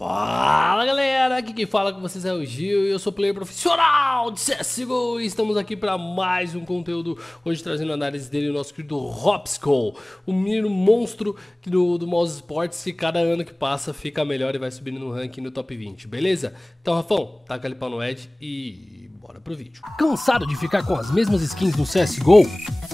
Fala galera, aqui quem fala com vocês é o Gil e eu sou player profissional de CSGO e estamos aqui para mais um conteúdo, hoje trazendo análise dele, o nosso querido Hopskull, o menino monstro do, do Mouse Sports que cada ano que passa fica melhor e vai subindo no ranking no top 20, beleza? Então Rafão, taca ali pau no Ed e bora pro vídeo. Cansado de ficar com as mesmas skins no CSGO?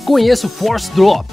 Conheça o Force Drop.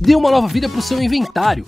Dê uma nova vida pro seu inventário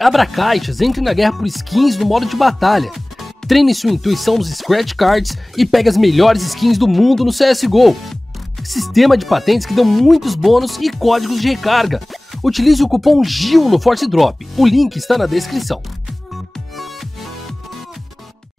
Abra caixas, entre na guerra por skins no modo de batalha. Treine sua intuição nos Scratch Cards e pegue as melhores skins do mundo no CSGO. Sistema de patentes que dão muitos bônus e códigos de recarga. Utilize o cupom GIL no Force Drop. O link está na descrição.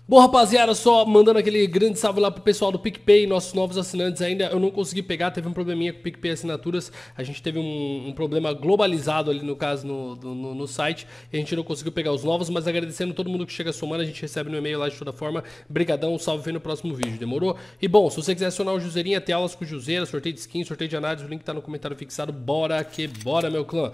Bom, rapaziada, só mandando aquele grande salve lá pro pessoal do PicPay, nossos novos assinantes ainda. Eu não consegui pegar, teve um probleminha com o PicPay Assinaturas. A gente teve um, um problema globalizado ali, no caso, no, no, no, site. A gente não conseguiu pegar os novos, mas agradecendo todo mundo que chega somando. A gente recebe no e-mail lá de toda forma. Brigadão, salve vem no próximo vídeo, demorou? E bom, se você quiser acionar o Juseirinha, tem aulas com o Juseira, sorteio de skin, sorteio de análise, o link tá no comentário fixado. Bora que bora, meu clã.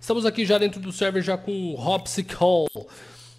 Estamos aqui já dentro do server, já com o Hopsicle.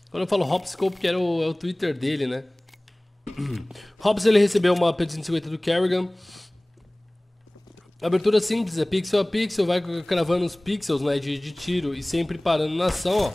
Quando eu falo Hopsicle, porque era o, é o Twitter dele, né? Hobbs ele recebeu uma P250 do Kerrigan. Abertura simples, é pixel a pixel, vai cravando os pixels né, de, de tiro e sempre parando na ação. Ó.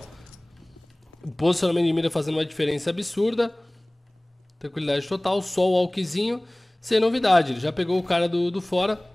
O posicionamento de mira fazendo uma diferença absurda. Tranquilidade total, só o walkzinho, sem novidade. Ele já pegou o cara do, do fora.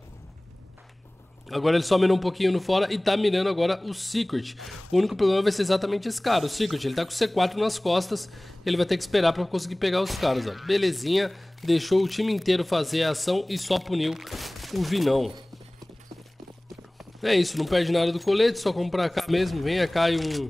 Agora ele só mirou um pouquinho no fora e tá mirando agora o Secret. O único problema vai ser exatamente esse cara, o Secret. Ele tá com o C4 nas costas, ele vai ter que esperar para conseguir pegar os caras, ó. Belezinha, deixou o time inteiro fazer a ação e só puniu o Vinão. É isso, não perde nada do colete, só comprar cá mesmo, vem e um,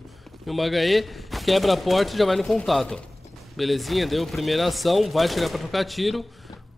uma HE, quebra a porta e já vai no contato, ó. Belezinha, deu a primeira ação, vai chegar para trocar tiro.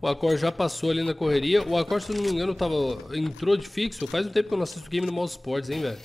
O Acor já passou ali na correria. O Acor, se eu não me engano, tava, entrou de fixo. Faz um tempo que eu não assisto game no Mouse Sports, hein, velho.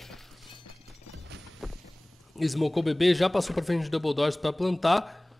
Smocou o bebê, já passou pra frente de Double Doors pra plantar.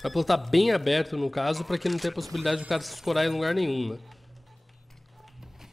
Vai plantar bem aberto, no caso, pra que não tenha possibilidade de o cara se escorar em lugar nenhum, né?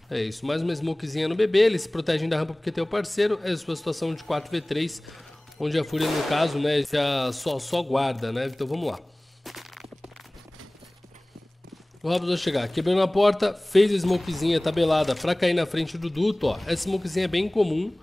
É isso, mais uma smokezinha no bebê, eles se protegem da rampa porque tem o parceiro. É a sua situação de 4v3, onde a Fúria, no caso, né, já só, só guarda, né? Então vamos lá. O Rabos vai chegar, quebrando a porta, fez smokezinha tabelada pra cair na frente do duto, ó. Essa smokezinha é bem comum.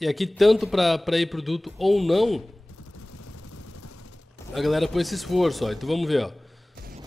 E aqui, tanto pra, pra ir pro duto ou não, a galera põe esse esforço, ó. Então vamos ver, ó.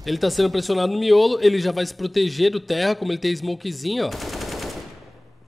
Ele tá sendo pressionado no miolo, ele já vai se proteger do terra, como ele tem smokezinho, ó.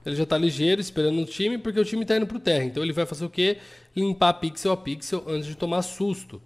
Ele já tá ligeiro, esperando o time, porque o time tá indo pro terra. Então ele vai fazer o quê? Limpar pixel a pixel antes de tomar susto.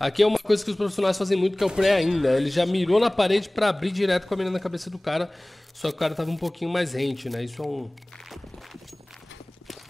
Aqui é uma coisa que os profissionais fazem muito, que é o pré ainda. Ele já mirou na parede para abrir direto com a mira na cabeça do cara. Só que o cara tava um pouquinho mais rente, né? Isso é um...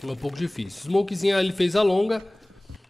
É um pouco difícil. Smokezinha ele fez a longa.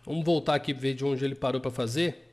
Vamos voltar aqui ver de onde ele parou para fazer.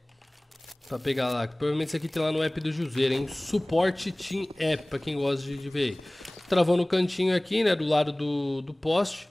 Pra pegar lá. Provavelmente isso aqui tem lá no app do Juseiro, hein? Suporte Team App, pra quem gosta de, de ver. Travou no cantinho aqui, né? Do lado do, do poste.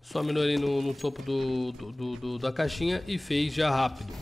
Só minou no, no topo do, do, do, da caixinha e fez já rápido.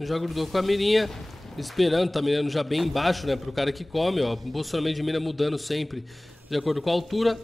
Já grudou com a mirinha, esperando, tá mirando já bem embaixo, né, pro cara que come, ó. O posicionamento de mira mudando sempre de acordo com a altura.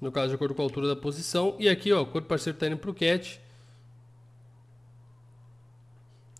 No caso, de acordo com a altura da posição. E aqui, ó, quando o parceiro tá indo pro cat.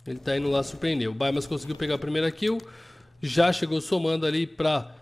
Ele tá indo lá surpreender. O Baimas conseguiu pegar a primeira kill. Já chegou somando ali pra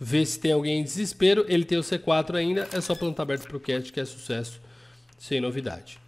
ver se tem alguém em desespero. Ele tem o C4 ainda. É só plantar aberto pro cat que é sucesso. Sem novidade.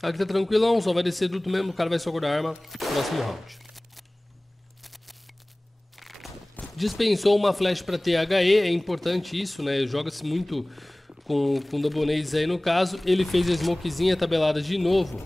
Aqui tá tranquilão, só vai descer duto mesmo, o cara vai só guardar a arma. Próximo round. Dispensou uma flash para THE, é importante isso, né? Joga-se muito com, com Double aí no caso. Ele fez a smokezinha tabelada de novo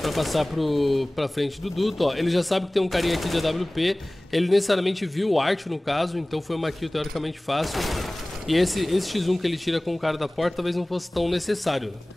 para passar pro, pra frente do duto, ó. Ele já sabe que tem um carinha aqui de AWP. Ele necessariamente viu o art no caso, então foi uma kill teoricamente fácil. E esse, esse X1 que ele tira com o cara da porta talvez não fosse tão necessário, né?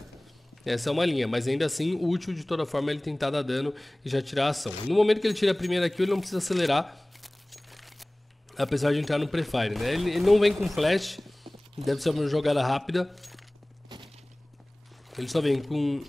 Essa é uma linha, mas ainda assim útil de toda forma ele tentar dar dano e já tirar a ação. No momento que ele tira a primeira kill, ele não precisa acelerar, apesar de entrar no prefire, né? Ele, ele não vem com flash, deve ser uma jogada rápida. Ele só vem com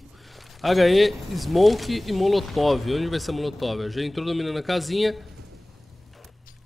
HE, Smoke e Molotov. Onde vai ser Molotov? Já entrou dominando a casinha,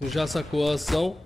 já sacou a ação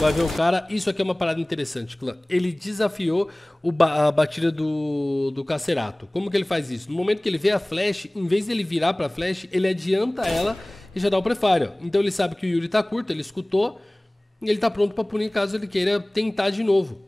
Vai ver o cara. Isso aqui é uma parada interessante, clã. Ele desafiou ba a batida do, do Cacerato. Como que ele faz isso? No momento que ele vê a flash, em vez dele virar pra flash, ele adianta ela e já dá o prefire. Então ele sabe que o Yuri tá curto, ele escutou. E ele tá pronto pra punir caso ele queira tentar de novo.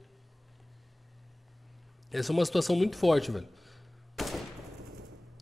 Essa é uma situação muito forte, velho.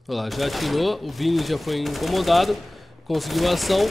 Olha lá, já atirou. O Vini já foi incomodado. Conseguiu a ação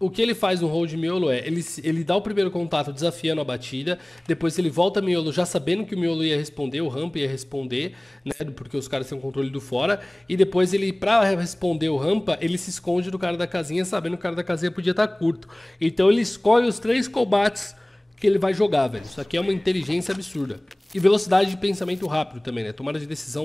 o que ele faz no hold miolo é, ele, ele dá o primeiro contato desafiando a batida, depois ele volta miolo já sabendo que o miolo ia responder, o rampa ia responder, né, porque os caras têm o controle do fora, e depois ele, pra responder o rampa, ele se esconde do cara da casinha, sabendo que o cara da casinha podia estar tá curto. Então ele escolhe os três combates que ele vai jogar, velho. Isso aqui é uma inteligência absurda. E velocidade de pensamento rápido também, né, tomada de decisão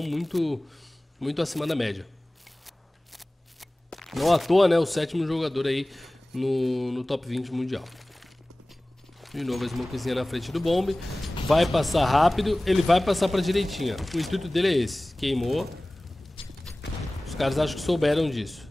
muito, muito acima da média. Não à toa, né, o sétimo jogador aí no, no top 20 mundial. De novo a smokezinha na frente do bombe. Vai passar rápido, ele vai passar pra direitinha. O intuito dele é esse. Queimou. Os caras acham que souberam disso.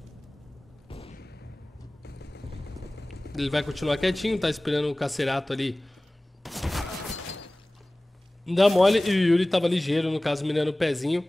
Ele vai continuar quietinho, tá esperando o cacerato ali. Dá mole e o Yuri tava ligeiro, no caso, mirando o pezinho.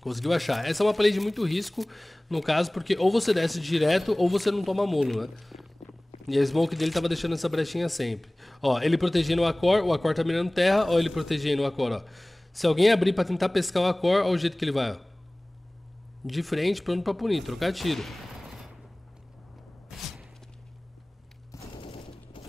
Conseguiu achar. Essa é uma play de muito risco no caso, porque ou você desce direto ou você não toma mulo, né? E a smoke dele tava deixando essa brechinha sempre. Ó, ele protegendo o Acor, o Acor tá mirando terra, ó, ele protegendo o Acor, ó. Se alguém abrir pra tentar pescar o Acor, ó o jeito que ele vai, ó. De frente, pronto pra punir, trocar tiro.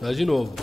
Mas de novo.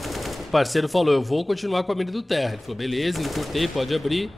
O parceiro falou, eu vou continuar com a mira do terra. Ele falou, beleza, encurtei, pode abrir.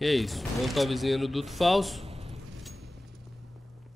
E é isso. Molotovzinho no duto falso.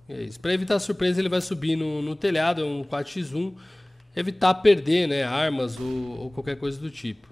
É isso. Para evitar surpresa, ele vai subir no, no telhado, é um 4x1. Evitar perder né, armas ou, ou qualquer coisa do tipo.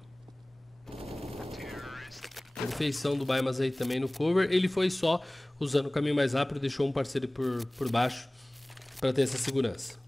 Perfeição do Baimas aí também no cover. Ele foi só usando o caminho mais rápido, deixou um parceiro por, por baixo para ter essa segurança.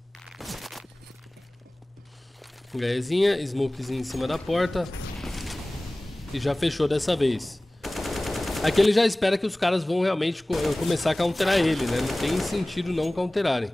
Gaezinha, smokezinho em cima da porta. E já fechou dessa vez. Aqui ele já espera que os caras vão realmente começar a counterar ele, né? Não tem sentido não counterarem.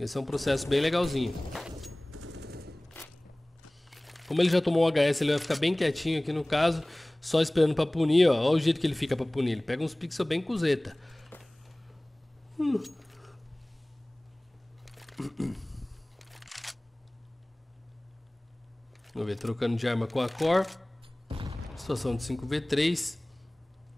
Esse é um processo bem legalzinho. Como ele já tomou um HS, ele vai ficar bem quietinho aqui no caso, só esperando pra punir, ó. Olha o jeito que ele fica pra punir. Ele pega uns pixels bem cuzeta. Hum. Vamos ver, trocando de arma com a Core. Situação de 5v3.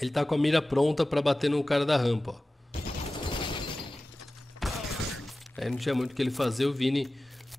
Ele tá com a mira pronta pra bater no cara da rampa, ó. Aí não tinha muito o que ele fazer, o Vini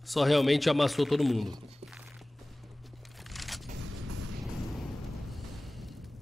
só realmente amassou todo mundo.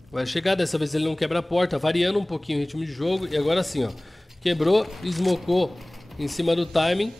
Vai chegar, dessa vez ele não quebra a porta, variando um pouquinho o ritmo de jogo. E agora sim, ó. Quebrou, esmocou em cima do timing.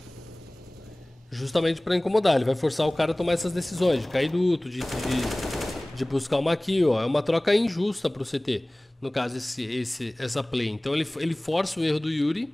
Justamente para incomodar. Ele vai forçar o cara a tomar essas decisões, de cair duto, de, de, de buscar uma kill, ó. É uma troca injusta pro CT no caso, esse, esse, essa play. Então ele, ele força o erro do Yuri,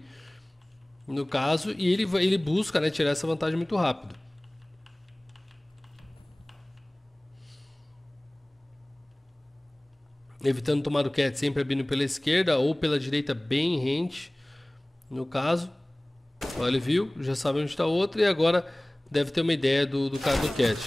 no caso, e ele, ele busca né, tirar essa vantagem muito rápido. Evitando tomar o cat sempre abrindo pela esquerda ou pela direita bem rente, no caso. Olha, ele viu, já sabe onde está o outro e agora deve ter uma ideia do, do cara do cat.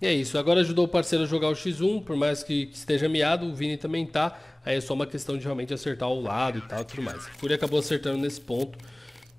E é isso, agora ajudou o parceiro a jogar o X1, por mais que, que esteja miado, o Vini também tá. Aí é só uma questão de realmente acertar o lado e tal tudo mais. A Fúria acabou acertando nesse ponto,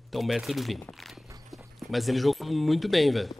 então mérito do Vini. Mas ele jogou muito bem, velho.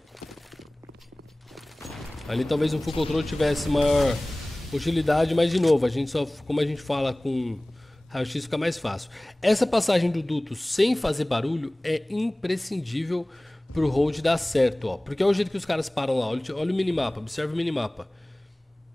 Ali talvez um full control tivesse maior utilidade, mas de novo, a gente só, como a gente fala com raio-x fica mais fácil. Essa passagem do duto sem fazer barulho é imprescindível pro hold dar certo, ó. Porque é o jeito que os caras param lá. Olha, olha o minimapa, observa o minimapa.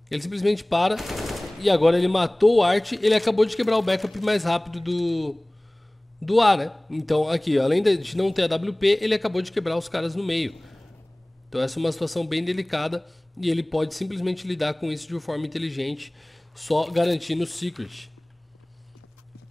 Ele simplesmente para e agora ele matou o Art. Ele acabou de quebrar o backup mais rápido do, do A, né? Então aqui, além de não ter a WP, ele acabou de quebrar os caras no meio. Então essa é uma situação bem delicada e ele pode simplesmente lidar com isso de uma forma inteligente, só garantindo o secret.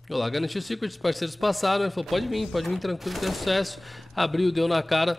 Olha lá, garantiu o secret, os parceiros passaram, ele falou, pode vir, pode vir tranquilo, tem sucesso. Abriu, deu na cara.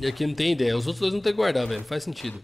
E aqui não tem ideia, os outros dois não tem que guardar, velho, faz sentido.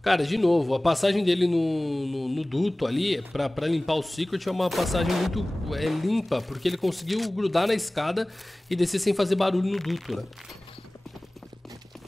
Cara, de novo, a passagem dele no, no, no duto ali, pra, pra limpar o secret, é uma passagem muito é, limpa, porque ele conseguiu grudar na escada e descer sem fazer barulho no duto, né?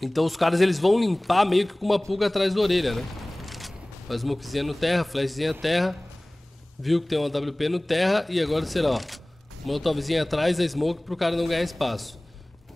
Então os caras eles vão limpar meio que com uma pulga atrás da orelha, né? Faz smokezinha no terra, flashzinha terra. Viu que tem uma WP no terra e agora será, ó. Molotovzinha atrás da smoke pro cara não ganhar espaço.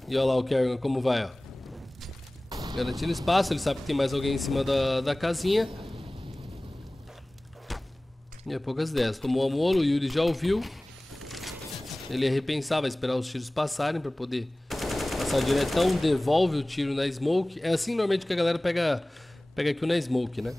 E olha lá o Kerrigan como vai, ó. Garantindo espaço, ele sabe que tem mais alguém em cima da, da casinha. E é poucas ideias. Tomou a molo, o Yuri já ouviu. Ele ia repensar, vai esperar os tiros passarem pra poder passar diretão. Devolve o tiro na smoke. É assim normalmente que a galera pega, pega aqui na smoke, né?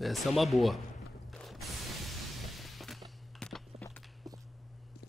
Essa é uma boa.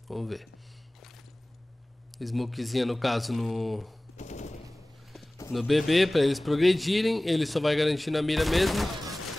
Vamos ver. Smokezinha no caso no no BB para eles progredirem, ele só vai garantir na mira mesmo,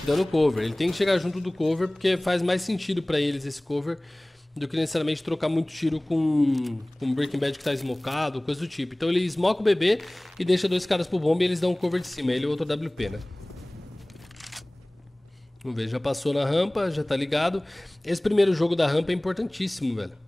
dando cover. Ele tem que chegar junto do cover porque faz mais sentido para eles esse cover do que necessariamente trocar muito tiro com, com Breaking Bad que tá smocado, coisa do tipo. Então ele smoca o BB e deixa dois caras pro bomba e eles dão um cover de cima, ele e o outro WP, né? Vamos ver, já passou na rampa, já tá ligado. Esse primeiro jogo da rampa é importantíssimo, velho.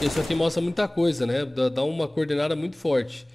Isso aqui mostra muita coisa, né? Dá uma coordenada muito forte.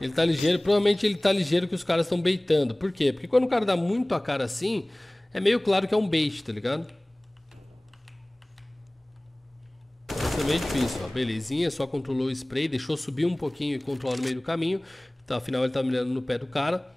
Ele tá ligeiro, provavelmente ele tá ligeiro que os caras estão baitando. Por quê? Porque quando o cara dá muito a cara assim, é meio claro que é um bait, tá ligado? Isso é meio difícil, ó. Belezinha, só controlou o spray, deixou subir um pouquinho e controlar no meio do caminho. Então, afinal ele tá mirando no pé do cara.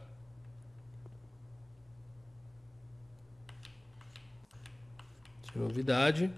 novidade.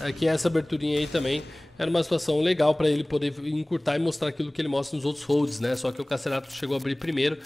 Aqui essa aberturinha aí também era uma situação legal para ele poder encurtar e mostrar aquilo que ele mostra nos outros holds, né? Só que o Cacerato chegou a abrir primeiro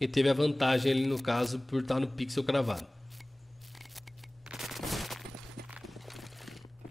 e teve a vantagem ali no caso por estar no pixel cravado.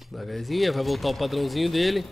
Devagarzinha, vai voltar o padrãozinho dele.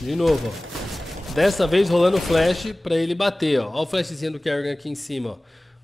De novo, ó. Dessa vez rolando flash para ele bater, ó. Olha o flashzinho do Kerrigan aqui em cima, ó.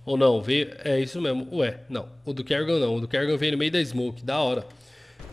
Ou não, veio. É isso mesmo. Ué, não. O do Kerrigan não. O do Kerrigan veio no meio da smoke. Da hora.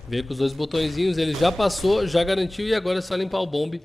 Veio com os dois botõezinhos. Ele já passou, já garantiu. E agora é só limpar o bombe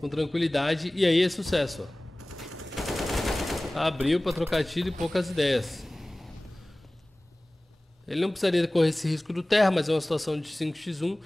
com tranquilidade. E aí é sucesso, ó. Abriu para trocar tiro e poucas ideias. Ele não precisaria correr esse risco do terra, mas é uma situação de 5x1.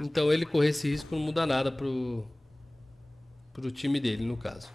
Então ele correr esse risco não muda nada pro, pro time dele, no caso.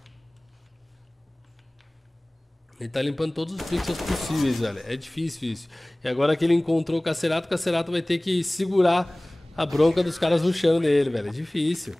Ele tá limpando todos os pixels possíveis, velho. É difícil isso. E agora que ele encontrou o Cacerato, o Cacerato vai ter que segurar a bronca dos caras rushando nele, velho. É difícil.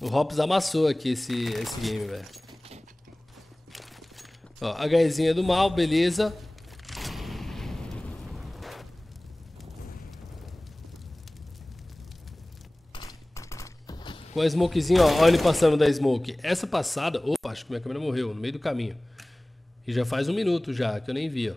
O Hops amassou aqui esse, esse game, velho. Ó, a gaizinha do mal, beleza. Com a smokezinha, ó, olha ele passando da smoke. Essa passada... Opa, acho que minha câmera morreu no meio do caminho. E já faz um minuto já, que eu nem vi, ó.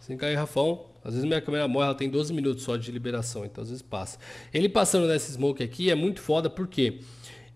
Sem cair Rafão. Às vezes minha câmera morre, ela tem 12 minutos só de liberação, então às vezes passa. Ele passando nessa smoke aqui é muito foda, porque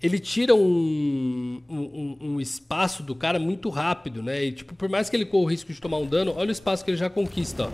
ele tira um, um, um, espaço do cara muito rápido, né? E tipo, por mais que ele corra o risco de tomar um dano, olha o espaço que ele já conquista, ó.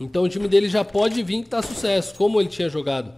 Então o time dele já pode vir que tá sucesso. Como ele tinha jogado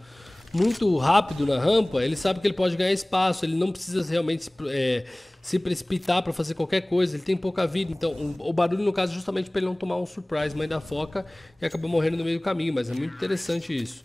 muito rápido na rampa, ele sabe que ele pode ganhar espaço, ele não precisa realmente é, se precipitar para fazer qualquer coisa, ele tem pouca vida. Então, o, o barulho, no caso, é justamente para ele não tomar um surprise, mãe da foca, e acabou morrendo no meio do caminho, mas é muito interessante isso.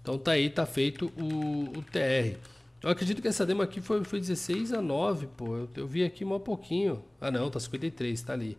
Então tá aí, tá feito o, o TR. Eu acredito que essa demo aqui foi, foi 16 a 9, pô. Eu, eu vi aqui um pouquinho. Ah não, tá 53, tá ali.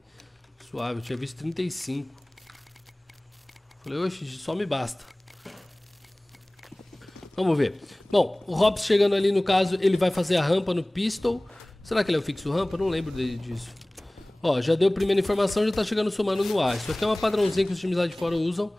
Suave, eu tinha visto 35. Falei, oxe, só me basta. Vamos ver. Bom, o Hobbs chegando ali, no caso, ele vai fazer a rampa no pistol. Será que ele é o fixo rampa? Não lembro disso. Ó, já deu a primeira informação, já tá chegando somando no ar. Isso aqui é uma padrãozinha que os times lá de fora usam.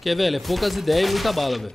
Que é, velho, é poucas ideias e muita bala, velho.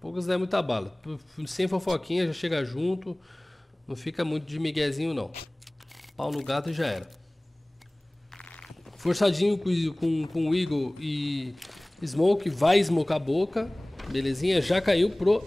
Poucas ideias e muita bala. Sem fofoquinha, já chega junto. Não fica muito de miguezinho, não. Pau no gato e já era. Forçadinho com, com, com o Eagle e Smoke. Vai smocar a boca. Belezinha, já caiu pro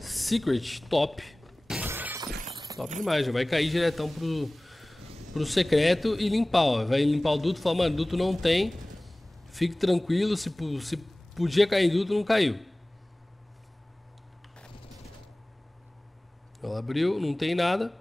Secret, top. Top demais, já vai cair diretão pro, pro secreto e limpar, ó. Vai limpar o duto, falar, mano, duto não tem. Fique tranquilo, se, se podia cair duto, não caiu. Ela abriu, não tem nada.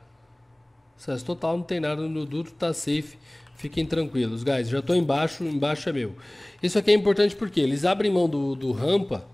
Acesso total, não tem nada no duto, tá safe. Fiquem tranquilos, guys. Já tô embaixo, embaixo é meu. Isso aqui é importante porque eles abrem mão do, do rampa,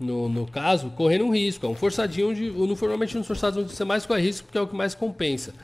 no, no caso, correndo um risco. É um forçadinho de. Normalmente nos forçados você mais corre risco porque é o que mais compensa.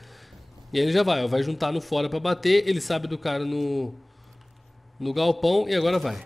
E ele já vai, ó, vai juntar no fora para bater. Ele sabe do cara no, no galpão e agora vai.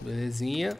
Belezinha.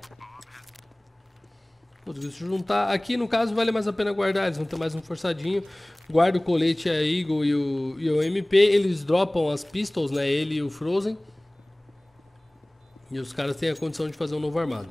Conseguiu se juntar. Aqui no caso vale mais a pena guardar. Eles vão ter mais um forçadinho. Guarda o colete, a Eagle e o, e o MP. Eles dropam as pistols, né? Ele e o Frozen. E os caras têm a condição de fazer um novo armado.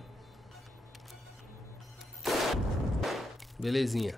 Belezinha.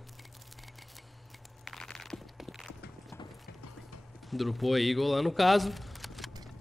Dropou a Eagle lá no caso.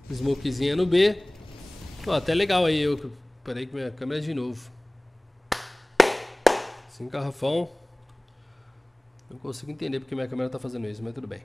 Smokezinha no B. Até legal aí. Eu parei com minha câmera de novo. Sim, garrafão. Não consigo entender porque minha câmera tá fazendo isso, mas tudo bem.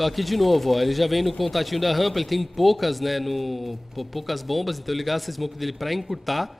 Então aqui de novo, ó, ele já vem no contatinho da rampa, ele tem poucas, né, no, poucas bombas, então ele gasta a smoke dele para encurtar.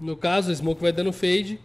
No caso, a smoke vai dando fade.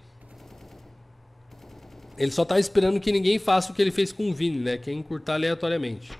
Ele só tá esperando que ninguém faça o que ele fez com o Vini, né, que é encurtar aleatoriamente.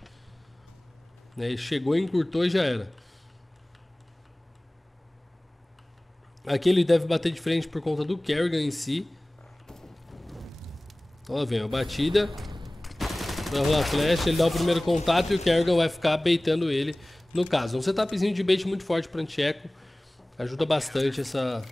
Né, chegou, encurtou e já era. Aqui ele deve bater de frente por conta do Kerrigan em si. Ó, vem a batida. Vai rolar flash, ele dá o primeiro contato e o Kerrigan vai ficar baitando ele. No caso, um setupzinho de bait muito forte para Antieco. Ajuda bastante essa,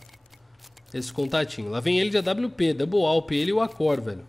esse contatinho. Lá vem ele de AWP, Double Alp, ele e o Acor, velho.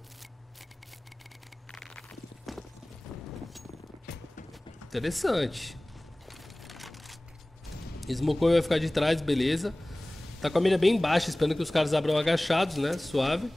Interessante. Smokoi vai ficar de trás, beleza. Tá com a mira bem baixa, esperando que os caras abram agachados, né? Suave.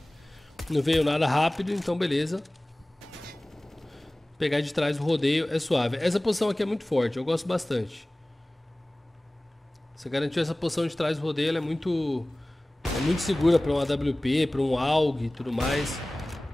Não veio nada rápido, então beleza. Pegar de trás o rodeio é suave. Essa posição aqui é muito forte, eu gosto bastante. Você garantiu essa posição de trás do rodeio, ela é muito, é muito segura para um AWP, para um AUG e tudo mais.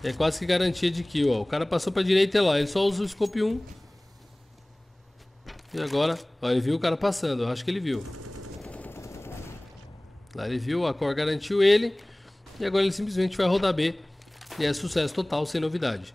É quase que garantia de kill, ó. O cara passou para direita e lá, ele só usa o scope 1. E agora, ó, ele viu o cara passando, eu acho que ele viu. Lá ele viu, a Core garantiu ele. E agora ele simplesmente vai rodar B. E é sucesso total, sem novidade.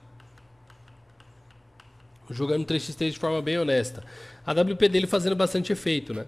Jogando 3x3 de forma bem honesta. A WP dele fazendo bastante efeito, né?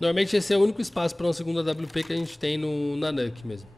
Normalmente esse é o único espaço para uma segunda WP que a gente tem no, na NUC mesmo.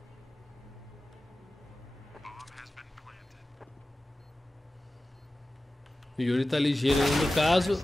O Yuri tá ligeiro no caso.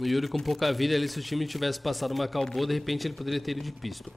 O Yuri com pouca vida ali, se o time tivesse passado uma calboa, de repente ele poderia ter ido de pistol.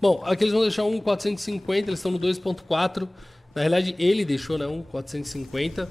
Bom, aqui eles vão deixar um 450, eles estão no 2.4. Na realidade, ele deixou, né, um 450.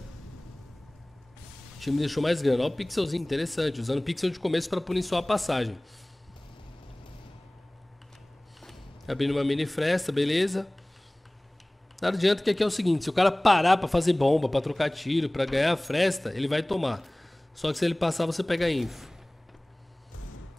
O time deixou mais grande. Olha o pixelzinho, interessante. Usando pixel de começo para punir a passagem. Abrindo uma mini fresta, beleza. Nada adianta que aqui é o seguinte, se o cara parar para fazer bomba, para trocar tiro, para ganhar a fresta, ele vai tomar. Só que se ele passar, você pega info.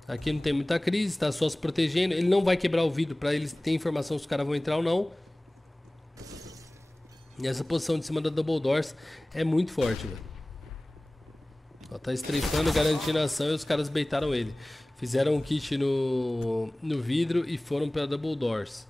Aqui não tem muita crise, está só se protegendo. Ele não vai quebrar o vidro para eles ter informação se os caras vão entrar ou não. E essa posição de cima da Double Doors é muito forte, velho. Tá estrefando, garantindo a ação e os caras beitaram ele. Fizeram um kit no, no vidro e foram pela Double Doors.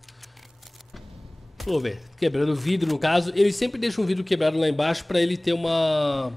Vamos ver. Quebrando o vidro, no caso. Ele sempre deixa um vidro quebrado lá embaixo para ele ter uma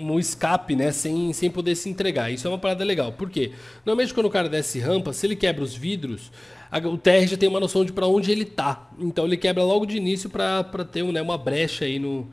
um escape, né, sem, sem poder se entregar. Isso é uma parada legal. Por quê? Normalmente quando o cara desce rampa, se ele quebra os vidros, a, o TR já tem uma noção de para onde ele tá. Então ele quebra logo de início para ter né, uma brecha aí no,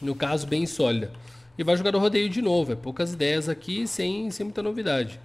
no caso bem sólida. E vai jogar o rodeio de novo. É poucas ideias aqui sem, sem muita novidade.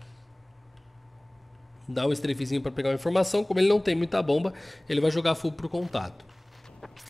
Dá um strafezinho para pegar uma informação. Como ele não tem muita bomba, ele vai jogar full pro contato.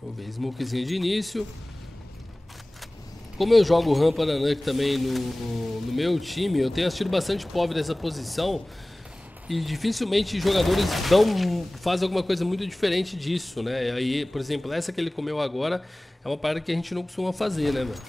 Vamos ver, smokezinho de início. Como eu jogo rampa na Nuke também no, no, meu time, eu tenho assistido bastante pobre dessa posição e dificilmente jogadores dão, fazem alguma coisa muito diferente disso, né? Aí, por exemplo, essa que ele comeu agora é uma parada que a gente não costuma fazer, né, mano?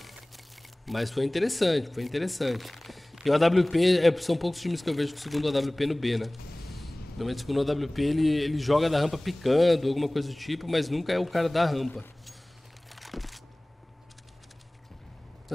Mas foi interessante, foi interessante. E o AWP, é, são poucos times que eu vejo com o segundo AWP no B, né? Normalmente o segundo AWP ele, ele joga da rampa picando, alguma coisa do tipo, mas nunca é o cara da rampa.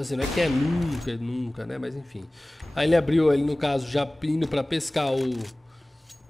Assim, não é que é nunca, nunca, né? Mas enfim. Aí ele abriu, ele no caso, já indo pra pescar o,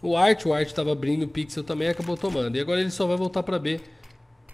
o Art. O Art tava abrindo o Pixel também acabou tomando. E agora ele só vai voltar pra B.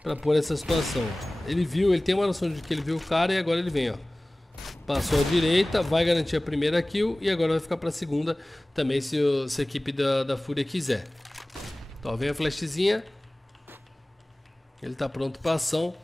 Pra pôr essa situação. Ele viu, ele tem uma noção de que ele viu o cara e agora ele vem, ó. Passou à direita, vai garantir a primeira kill e agora vai ficar pra segunda também se, o, se a equipe da, da Fúria quiser. Então vem a flashzinha. Ele tá pronto pra ação.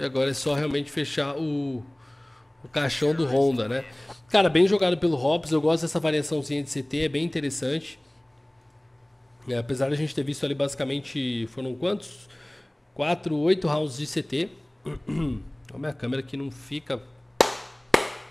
E agora é só realmente fechar o, o caixão do Honda, né? Cara, bem jogado pelo Hobbs. Eu gosto dessa variaçãozinha de CT, é bem interessante. É, apesar de a gente ter visto ali basicamente, foram quantos? 4, 8 rounds de CT. a minha câmera aqui não fica.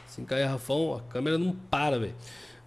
Assim cai Rafão, a câmera não para, velho.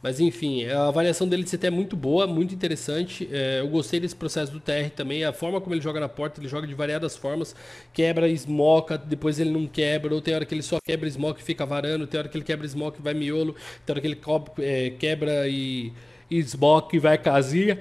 Mas enfim, a variação dele de CT é muito boa, muito interessante. É, eu gostei desse processo do TR também. A forma como ele joga na porta, ele joga de variadas formas. Quebra, esmoca, depois ele não quebra. Ou tem hora que ele só quebra smoke e fica varando. Tem hora que ele quebra smoke e vai miolo. Tem hora que ele é, quebra e, e smoke e vai casinha.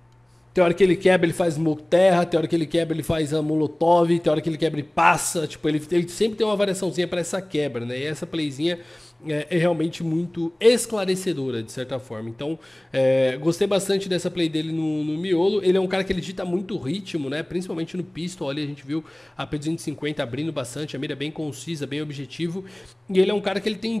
Tem hora que ele quebra, ele faz terra, tem hora que ele quebra, ele faz a molotov, tem hora que ele quebra e passa. Tipo, ele, ele sempre tem uma variaçãozinha para essa quebra, né? E essa playzinha é, é, realmente muito esclarecedora, de certa forma. Então, é, gostei bastante dessa play dele no, no, miolo. Ele é um cara que ele dita muito ritmo, né? Principalmente no pistol ali, a gente viu a P250 abrindo bastante, a mira bem concisa, bem objetivo. E ele é um cara que ele tem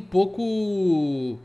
pouco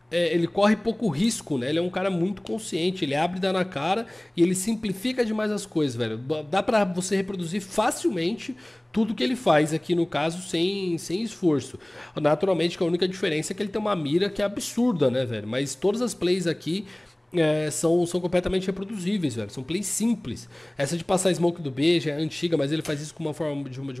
é, ele corre pouco risco, né? Ele é um cara muito consciente, ele abre dá na cara e ele simplifica demais as coisas, velho. Dá para você reproduzir facilmente tudo que ele faz aqui no caso sem, sem esforço. Naturalmente que a única diferença é que ele tem uma mira que é absurda, né, velho? Mas todas as plays aqui é, são, são completamente reproduzíveis, velho. São plays simples. Essa de passar smoke do B já é antiga, mas ele faz isso com uma forma, de, uma, de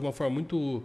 uma forma muito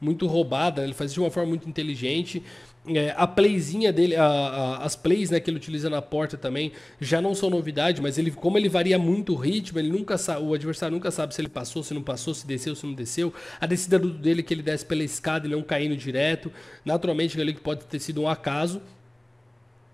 muito roubada, ele faz isso de uma forma muito inteligente. É, a playzinha dele, a, a, as plays né, que ele utiliza na porta também já não são novidade, mas ele, como ele varia muito o ritmo, ele nunca o adversário nunca sabe se ele passou, se não passou, se desceu, se não desceu. A descida dele que ele desce pela escada, é um caindo direto. Naturalmente, ali que pode ter sido um acaso,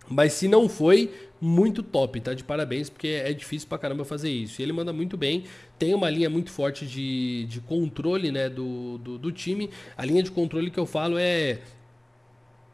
mas se não foi, muito top, tá? De parabéns, porque é difícil pra caramba fazer isso. E ele manda muito bem, tem uma linha muito forte de, de controle, né, do, do, do time. A linha de controle que eu falo é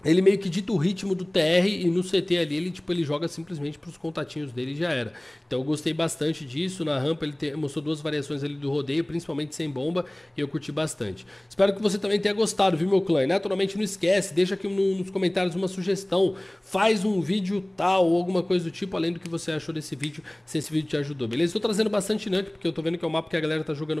ele meio que dita o ritmo do TR e no CT ali ele tipo ele joga simplesmente para os contatinhos dele e já era. Então eu gostei bastante disso. Na rampa ele tem, mostrou duas variações ali do rodeio, principalmente sem bomba, e eu curti bastante. Espero que você também tenha gostado, viu meu clã? E naturalmente não esquece, deixa aqui no, nos comentários uma sugestão, faz um vídeo tal ou alguma coisa do tipo, além do que você achou desse vídeo, se esse vídeo te ajudou, beleza? Estou trazendo bastante Nunk, porque eu tô vendo que é um mapa que a galera tá jogando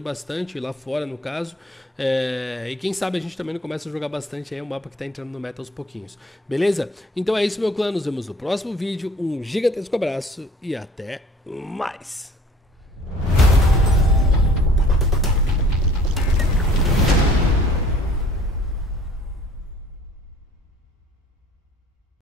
bastante, lá fora no caso. É... E quem sabe a gente também não começa a jogar bastante aí, é um mapa que tá entrando no meta aos pouquinhos. Beleza? Então é isso, meu clã. Nos vemos no próximo vídeo. Um gigantesco abraço e até mais!